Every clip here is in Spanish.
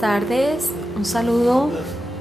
tardes, un saludo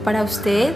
para usted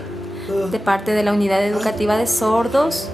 de parte de la Unidad Educativa de Sordos.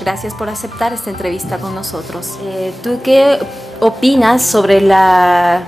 Gracias por aceptar esta entrevista con nosotros. Eh, ¿Tú qué opinas sobre la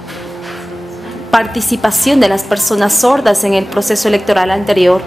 participación de las personas sordas en el proceso electoral anterior?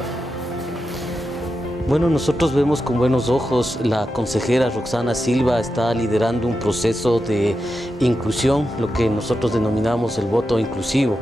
Bueno, nosotros vemos con buenos ojos, la consejera Roxana Silva está liderando un proceso de inclusión, lo que nosotros denominamos el voto inclusivo.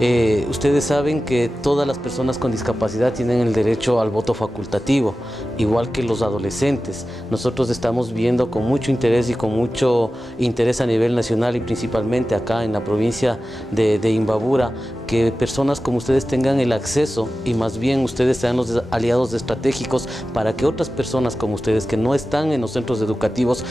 Eh, ustedes saben que todas las personas con discapacidad tienen el derecho al voto facultativo, igual que los adolescentes. Nosotros estamos viendo con mucho interés y con mucho interés a nivel nacional y principalmente acá en la provincia de, de Imbabura, que personas como ustedes tengan el acceso y más bien ustedes sean los aliados estratégicos para que otras personas como ustedes que no están en los centros educativos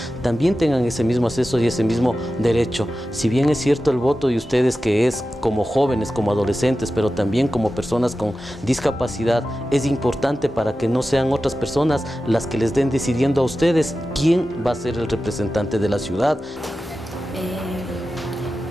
también tengan ese mismo acceso y ese mismo derecho. Si bien es cierto el voto de ustedes que es como jóvenes, como adolescentes, pero también como personas con discapacidad, es importante para que no sean otras personas las que les den decidiendo a ustedes quién va a ser el representante de la ciudad. Eh,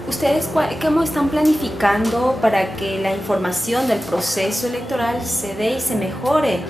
¿Ustedes cómo están planificando para que la información del proceso electoral se dé y se mejore?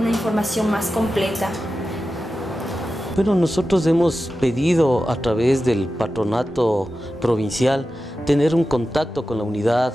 Una información más completa. Bueno, nosotros hemos pedido a través del patronato provincial tener un contacto con la unidad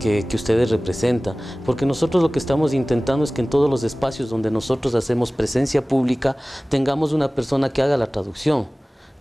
que, ustedes representan, porque nosotros lo que estamos intentando es que en todos los espacios donde nosotros hacemos presencia pública tengamos una persona que haga la traducción.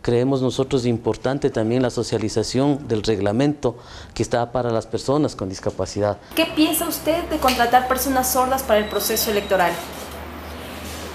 Creemos nosotros importante también la socialización del reglamento que está para las personas con discapacidad. ¿Qué piensa usted de contratar personas sordas para el proceso electoral?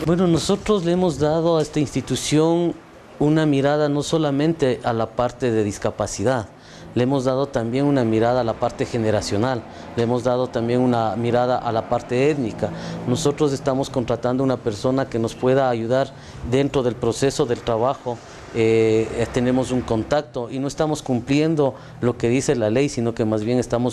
Bueno, nosotros le hemos dado a esta institución una mirada no solamente a la parte de discapacidad, le hemos dado también una mirada a la parte generacional, le hemos dado también una mirada a la parte étnica. Nosotros estamos contratando una persona que nos pueda ayudar dentro del proceso del trabajo, eh, tenemos un contacto y no estamos cumpliendo lo que dice la ley, sino que más bien estamos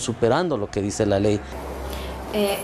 superando lo que dice la ley. Eh,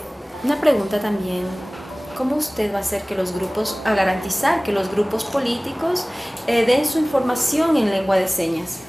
una pregunta también ¿Cómo usted va a hacer que los grupos, a garantizar que los grupos políticos eh, den su información en lengua de señas?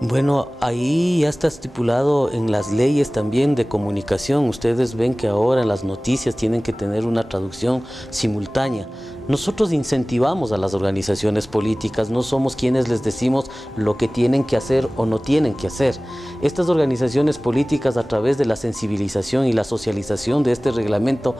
Bueno, ahí ya está estipulado en las leyes también de comunicación. Ustedes ven que ahora las noticias tienen que tener una traducción simultánea. Nosotros incentivamos a las organizaciones políticas, no somos quienes les decimos lo que tienen que hacer o no tienen que hacer. Estas organizaciones políticas a través de la sensibilización y la socialización de este reglamento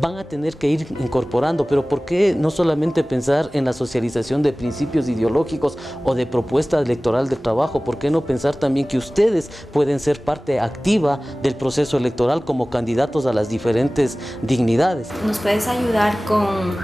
van a tener que ir incorporando, pero ¿por qué no solamente pensar en la socialización de principios ideológicos o de propuesta electoral de trabajo? ¿Por qué no pensar también que ustedes pueden ser parte activa del proceso electoral como candidatos a las diferentes dignidades? ¿Nos puedes ayudar con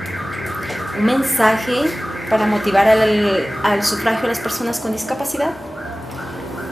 un mensaje para motivar al, sufragio de las personas con discapacidad?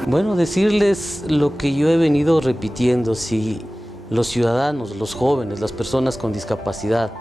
Bueno, decirles lo que yo he venido repitiendo, si los ciudadanos, los jóvenes, las personas con discapacidad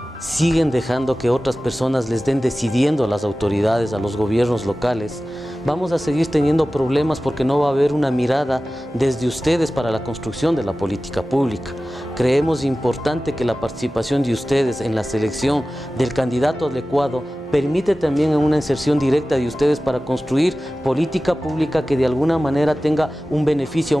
siguen dejando que otras personas les den decidiendo a las autoridades, a los gobiernos locales, vamos a seguir teniendo problemas porque no va a haber una mirada desde ustedes para la construcción de la política pública. Creemos importante que la participación de ustedes en la selección del candidato adecuado permite también una inserción directa de ustedes para construir política pública que de alguna manera tenga un beneficio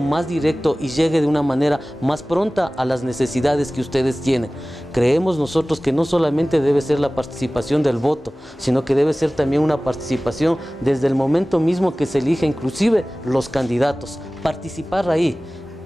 más directo y llegue de una manera más pronta a las necesidades que ustedes tienen. Creemos nosotros que no solamente debe ser la participación del voto, sino que debe ser también una participación desde el momento mismo que se elige inclusive los candidatos, participar ahí,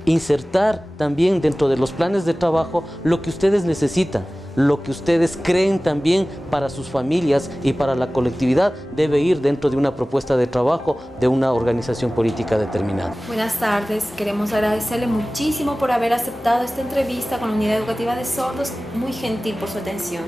insertar también dentro de los planes de trabajo lo que ustedes necesitan, lo que ustedes creen también para sus familias y para la colectividad debe ir dentro de una propuesta de trabajo de una organización política determinada. Buenas tardes, queremos agradecerle muchísimo por haber aceptado esta entrevista con la Unidad Educativa de Sordos, muy gentil por su atención.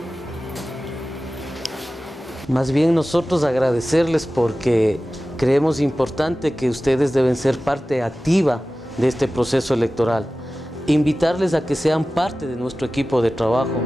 Más bien nosotros agradecerles porque creemos importante que ustedes deben ser parte activa de este proceso electoral. Invitarles a que sean parte de nuestro equipo de trabajo.